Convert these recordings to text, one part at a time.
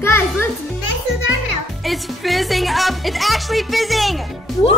Guys, let's mess with our milk. It's fizzing up. It's actually fizzing. Whoa!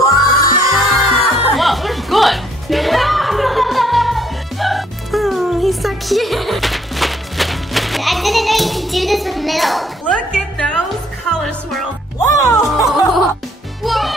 Whoa, this is good. oh, he's so cute. I didn't know you could do this with milk. Look at those color swirls. Whoa! Whoa!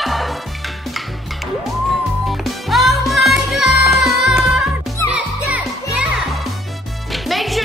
Oh my God! Yes! Yes! Yeah! Make sure.